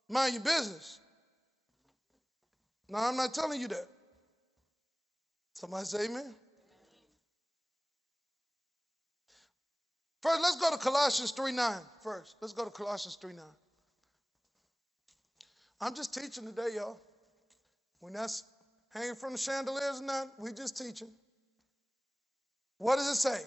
mind your business. No, I'm not telling you that. Somebody say amen. First, let's go to Colossians 3 9 first. Let's go to Colossians 3 9. I'm just teaching today, y'all. We're not hanging from the chandeliers or nothing. we just teaching. What does it say?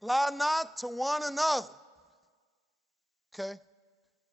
Lie not to one another. Okay?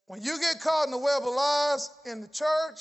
When you get caught in the web of lies in the church,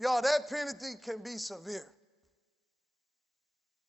y'all, that penalty can be severe.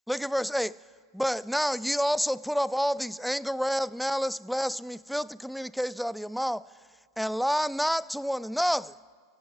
Look at verse 8. But now you also put off all these anger, wrath, malice, blasphemy, filthy communications out of your mouth, and lie not to one another,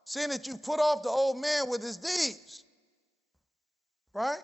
seeing that you put off the old man with his deeds. Right?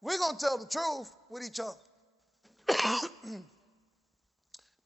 We're going to tell the truth with each other.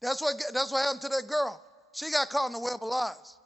that's, what, that's what happened to that girl. She got caught in the web of lies.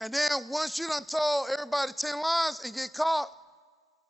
And then once you done told everybody 10 lies and get caught,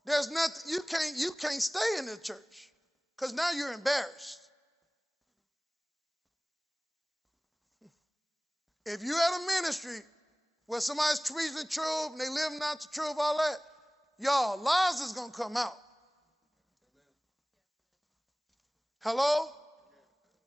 there's nothing, you can't, you can't stay in the church because now you're embarrassed. If you had a ministry where somebody's preaching the truth and they live not the truth, all that, y'all, lies is going to come out. Hello?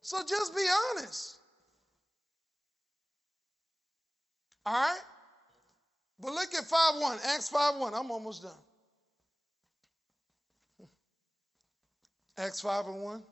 So just be honest. All right? But look at 5 1, Acts 5 1. I'm almost done. Acts 5 and 1.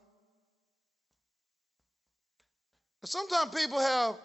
Sometimes people have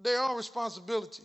their own responsibility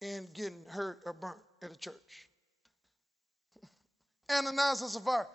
in getting hurt or burnt at a church. Ananias and Sapphira.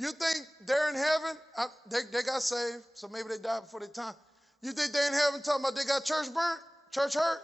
You think they're in heaven? I, they, they got saved, so maybe they died before their time. You think they're in heaven talking about they got church burnt, church hurt?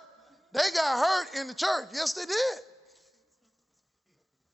They got hurt in the church. Yes, they did.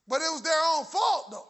But it was their own fault, though.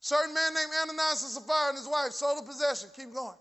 Certain man named Ananias and Sapphira and his wife sold a possession. Keep going.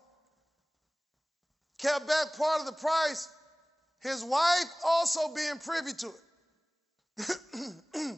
Kept back part of the price. His wife also being privy to it.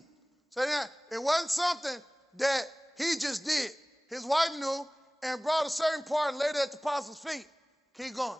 so yeah, it wasn't something that he just did. His wife knew and brought a certain part and laid it at the apostles' feet. Keep going.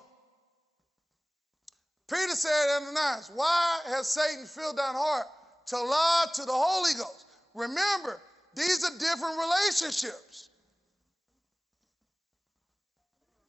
Peter said, Ananias, why has Satan filled thine heart to lie to the Holy Ghost? Remember, these are different relationships.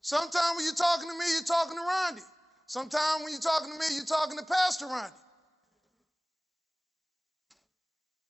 Sometimes when you're talking to me, you're talking to Randy. Sometimes when you're talking to me, you're talking to Pastor Randy.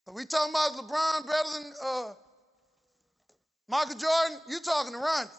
Are we talking about LeBron better than uh, Michael Jordan? You talking to Randy.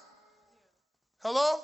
Hello?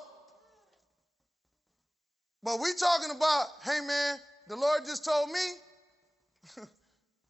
But we talking about, hey man, the Lord just told me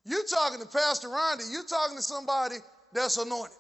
You talking to Pastor Randy, you talking to somebody that's anointed.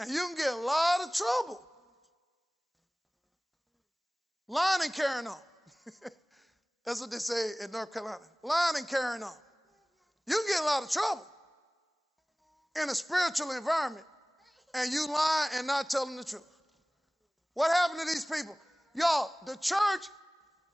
And you can get a lot of trouble. Lying and carrying on. that's what they say in North Carolina. Lying and carrying on. You can get a lot of trouble in a spiritual environment and you lying and not telling the truth. What happened to these people? Y'all, the church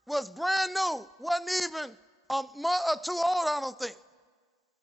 was brand new, wasn't even a month or two old, I don't think.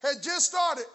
Had just started.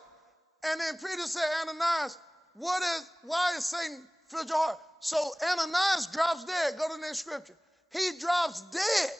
And then Peter said, Ananias, what is, why is Satan filled your heart? So Ananias drops dead. Go to the next scripture. He drops dead,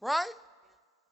right?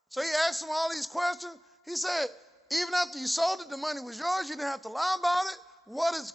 So he asked him all these questions. He said, even after you sold it, the money was yours. You didn't have to lie about it. What is,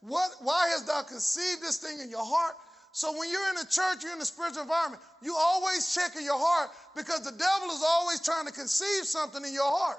what, why has thou conceived this thing in your heart? So when you're in a church, you're in a spiritual environment, you always check in your heart because the devil is always trying to conceive something in your heart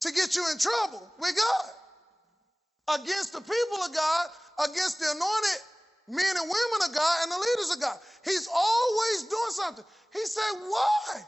to get you in trouble with God, against the people of God, against the anointed men and women of God and the leaders of God. He's always doing something. He said, Why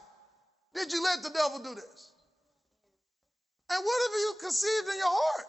did you let the devil do this? And what have you conceived in your heart?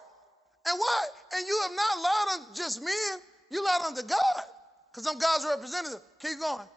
And why? And you have not lied on just men, you lied unto God, because I'm God's representative. Keep going.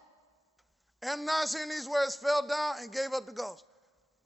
Ananias hearing these words fell down and gave up the ghost.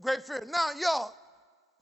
Great fear. Now, y'all,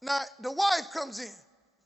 now the wife comes in.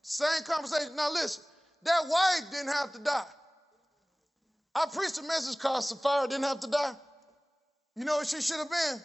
Same conversation. Now listen, that wife didn't have to die. I preached a message called Sapphira didn't have to die. You know what she should have been?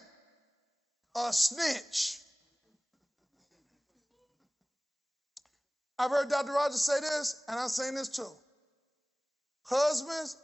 A snitch. I've heard Dr. Rogers say this, and I'm saying this too. Husbands,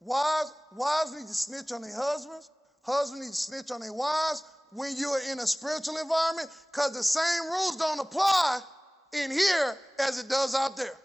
wives, wives need to snitch on their husbands. Husbands need to snitch on their wives when you are in a spiritual environment, because the same rules don't apply in here as it does out there.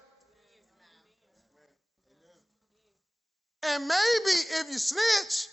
And maybe if you snitch,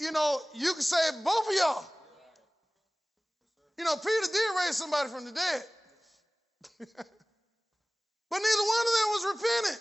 you know, you can save both of y'all. You know, Peter did raise somebody from the dead. but neither one of them was repentant.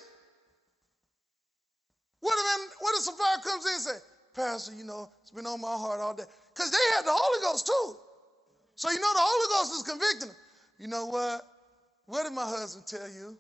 What if, what if Sapphira comes in and say, Pastor, you know, it's been on my heart all day. Because they had the Holy Ghost too. So you know the Holy Ghost is convicting them. You know what? What did my husband tell you?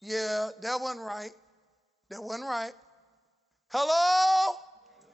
Yeah, that wasn't right. That wasn't right. Hello?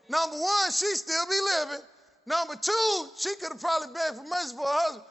Number one, she still be living. Number two, she could have probably begged for mercy for her husband.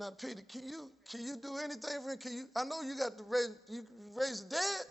Now, Peter, can you can you do anything for him? Can you? I know you got to raise you raise the dead.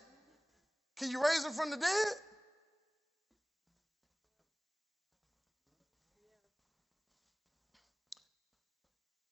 Can you raise him from the dead?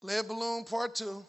Lead balloon part two.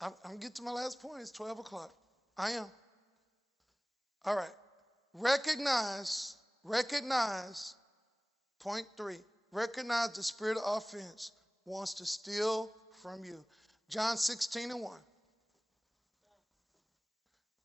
I'm, I'm getting to my last point. It's 12 o'clock. I am. All right. Recognize, recognize, point three, recognize the spirit of offense wants to steal from you. John 16 and 1.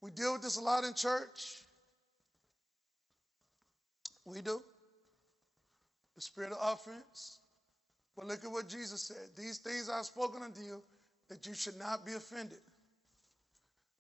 We deal with this a lot in church. We do. The spirit of offense. But look at what Jesus said. These things I've spoken unto you that you should not be offended.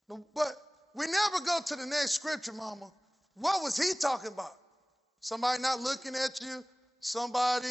But we never go to the next scripture, mama. What was he talking about? Somebody not looking at you, somebody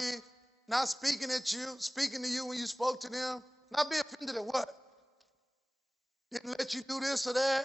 not speaking at you, speaking to you when you spoke to them. Not be offended at what? Didn't let you do this or that,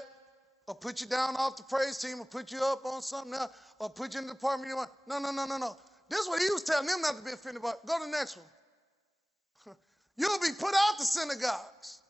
or put you down off the praise team, or put you up on something else, or put you in the department you want. No, no, no, no, no. This is what he was telling them not to be offended about. Go to the next one. You'll be put out the synagogues.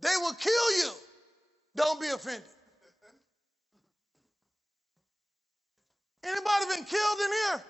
They will kill you. Don't be offended. Anybody been killed in here?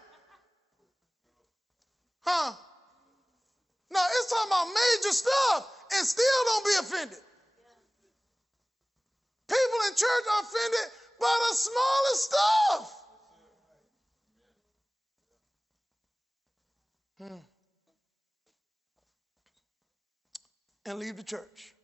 Huh? No, it's talking about major stuff and still don't be offended. People in church are offended by the smallest stuff. Hmm. And leave the church.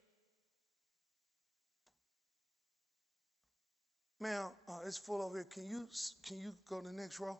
Ma'am, uh, it's full over here. Can you can you go to the next row?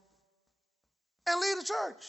And leave the church.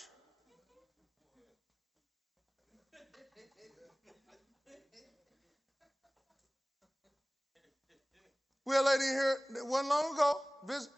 We had a lady here one long ago, visit,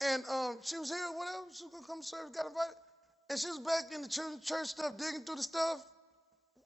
and um, she was here, whatever. She was gonna come serve, got invited, And she was back in the church, church stuff, digging through the stuff.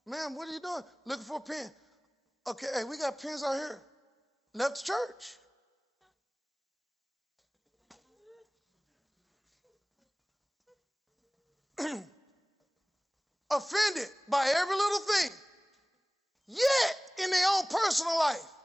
Ma'am, what are you doing? Looking for a pen. Okay, hey, we got pens out here. Left the church. Offended by every little thing. Yet, in their own personal life,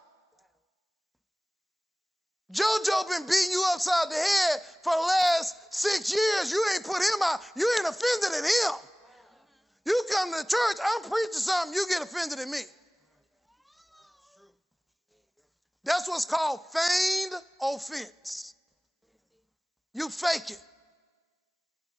JoJo been beating you upside the head for the last six years. You ain't put him out. You ain't offended at him. You come to the church, I'm preaching something, you get offended at me. That's what's called feigned offense. You fake it.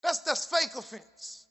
That's that's fake offense.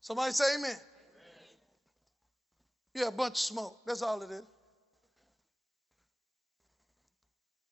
Somebody say amen. amen. Yeah, a bunch of smoke. That's all it is.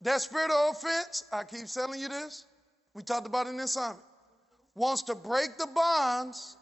That spirit of offense, I keep telling you this, we talked about it in this sermon, wants to break the bonds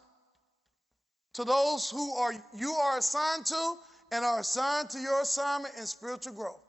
to those who are you are assigned to and are assigned to your assignment in spiritual growth.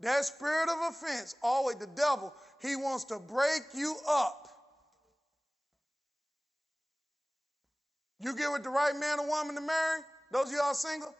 That spirit of offense, always the devil, he wants to break you up. You get with the right man or woman to marry, those of y'all single,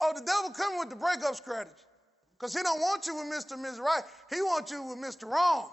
oh, the devil coming with the breakup strategy. Because he don't want you with Mr. and Ms. Right. He wants you with Mr. Wrong.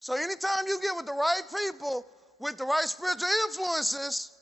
So anytime you get with the right people, with the right spiritual influences,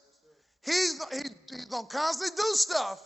he's, he, he's going to constantly do stuff.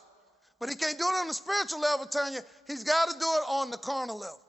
But he can't do it on the spiritual level, Tanya. He's got to do it on the carnal level.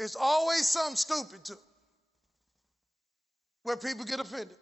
It's always something stupid, too, where people get offended.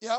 Yeah?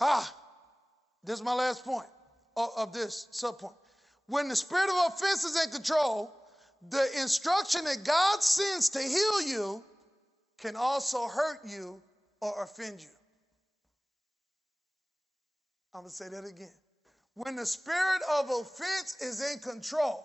Ah, this is my last point of this subpoint. When the spirit of offense is in control, the instruction that God sends to heal you can also hurt you or offend you. I'm going to say that again. When the spirit of offense is in control,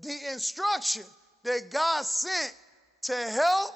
the instruction that God sent to help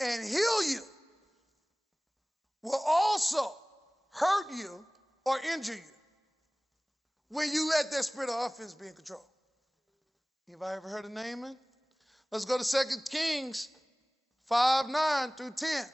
and heal you will also hurt you or injure you when you let that spirit of offense be in control. Anybody ever heard of Naaman? Let's go to 2 Kings 5 9 through 10.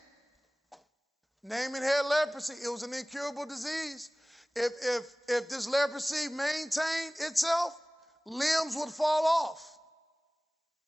Naaman had leprosy, it was an incurable disease. If, if, if this leprosy maintained itself, limbs would fall off.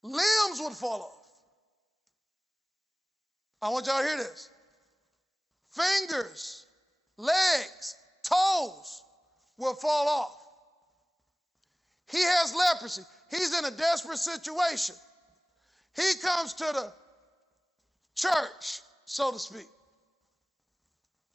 Limbs would fall off. I want y'all to hear this. Fingers, legs, toes will fall off. He has leprosy. He's in a desperate situation. He comes to the church, so to speak.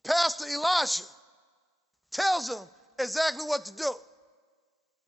Pastor Elisha tells him exactly what to do.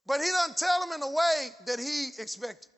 But he doesn't tell him in a way that he expected.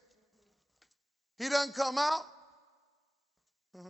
He doesn't come out.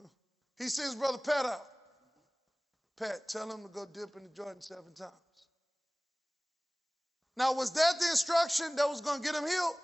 He sends Brother Pat out. Pat, tell him to go dip in the Jordan seven times. Now, was that the instruction that was going to get him healed?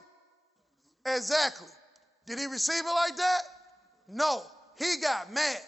Exactly. Did he receive it like that? No. He got mad.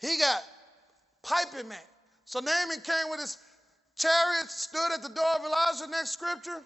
He got piping mad. So Naaman came with his chariot, stood at the door of Elijah, next scripture.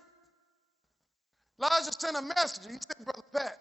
Elijah sent a message. He sent Brother Pat.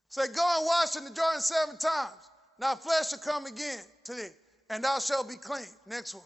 Say, go and wash in the Jordan seven times. Now flesh shall come again to thee, and thou shalt be clean. Next one.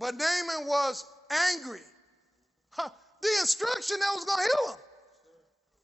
But Naaman was angry. Huh. The instruction that was going to heal him.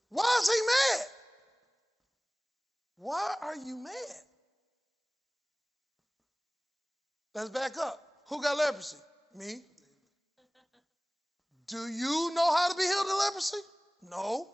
Why is he mad? Why are you mad? Let's back up. Who got leprosy? Me. Do you know how to be healed of leprosy? No.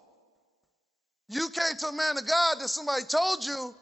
You came to a man of God that somebody told you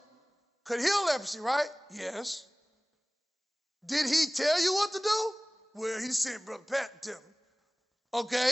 could heal leprosy, right? Yes. Did he tell you what to do? Well, he sent Brother Pat to me. Okay,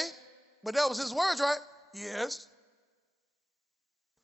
but that was his words, right? Yes.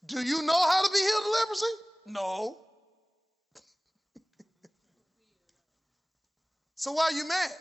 Do you know how to be healed of leprosy? No. so why are you mad?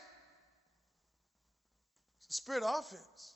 It's the spirit of offense.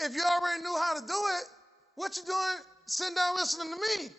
If you already knew how to do it, what you doing sitting down listening to me?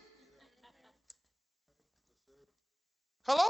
Hello?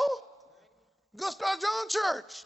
Go start your own church.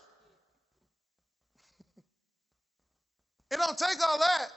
it don't take all that.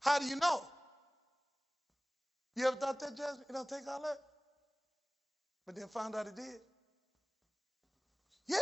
How do you know? You ever thought that, Jasmine? It don't take all that? But then found out it did. Yeah.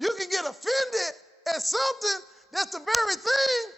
You can get offended at something that's the very thing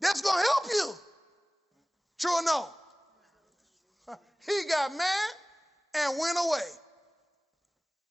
that's going to help you. True or no? He got mad and went away.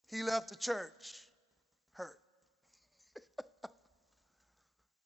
He left the church hurt.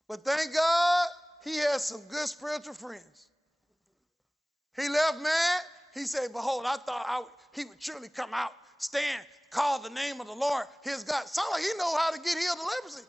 but thank God he has some good spiritual friends. He left mad. He said, Behold, I thought I, would, he would surely come out, stand, call the name of the Lord, his God. Sound like he know how to get healed of leprosy.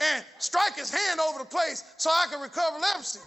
And strike his hand over the place so I can recover leprosy.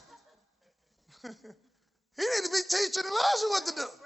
he need to be teaching Elijah what to do.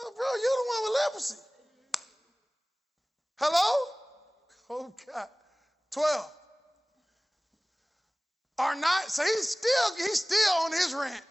Oh, bro, you're the one with leprosy. Hello? Oh, God. 12. Are not, so he's still, he's still on his rant.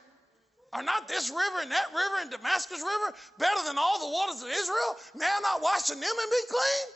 Are not this river and that river and Damascus River better than all the waters of Israel? May I not wash in them and be clean?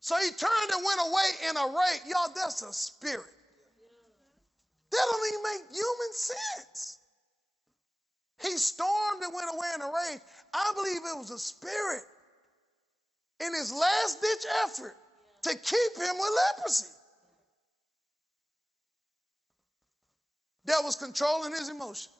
So he turned and went away in a rage. Y'all, that's a spirit. That don't even make human sense. He stormed and went away in a rage. I believe it was a spirit in his last ditch effort to keep him with leprosy. that was controlling his emotions.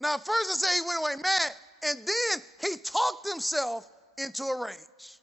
Now, first it say he went away mad, and then he talked himself into a rage.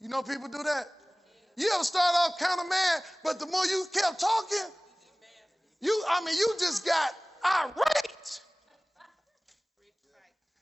You know people do that? You ever start off kind of mad, but the more you kept talking, you, I mean, you just got irate.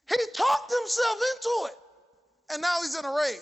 He talked himself into it, and now he's in a rage.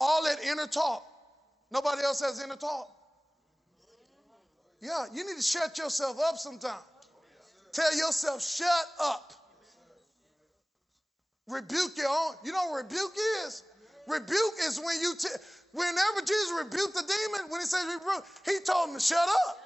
All that inner talk. Nobody else has inner talk. Yeah, you need to shut yourself up sometime. Tell yourself, shut up. Rebuke your own. You know what rebuke is? Rebuke is when you, t- whenever Jesus rebuked the demon, when he says rebuke, he told him to shut up.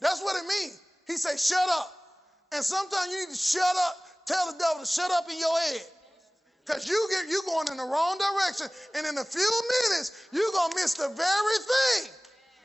That's what it means. He said, shut up. And sometimes you need to shut up, tell the devil to shut up in your head. Because you get you going in the wrong direction. And in a few minutes, you're gonna miss the very thing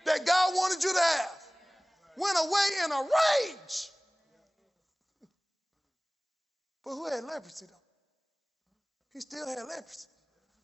that God wanted you to have went away in a rage. But who had leprosy though? He still had leprosy.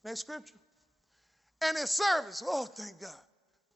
Next scripture. And his service, oh, thank God.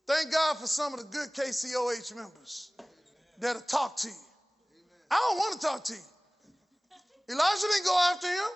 Thank God for some of the good KCOH members that'll talk to you. I don't want to talk to you. Elijah didn't go after him.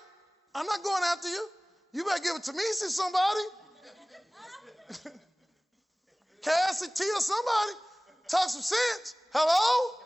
I'm not going after you. You better give it to me, see somebody. Cassie, or somebody. Talk some sense. Hello?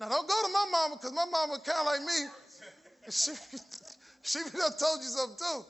Now don't go to my mama because my mama kind of like me. She, she done told you something too.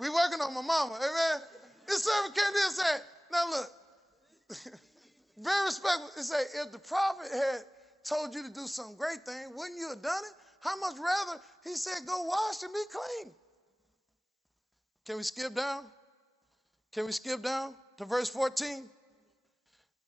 we working on my mama. Amen. This servant came in and said, now look, very respectful. It say, if the prophet had told you to do some great thing, wouldn't you have done it? How much rather, he said, go wash and be clean. Can we skip down? Can we skip down to verse 14?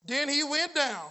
Then he went down,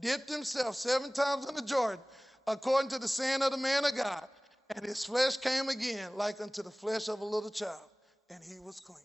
dipped himself seven times in the Jordan, according to the saying of the man of God, and his flesh came again like unto the flesh of a little child, and he was clean.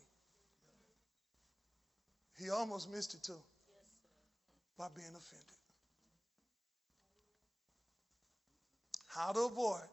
He almost missed it too by being offended. How to avoid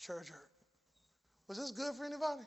church hurt. Was this good for anybody? Amen.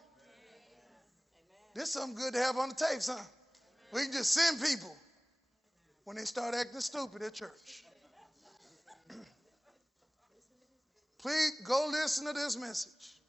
This is something good to have on the tapes, huh? We can just send people when they start acting stupid at church. Please go listen to this message.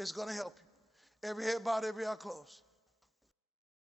It's going to help you. Every head bowed, every eye closed.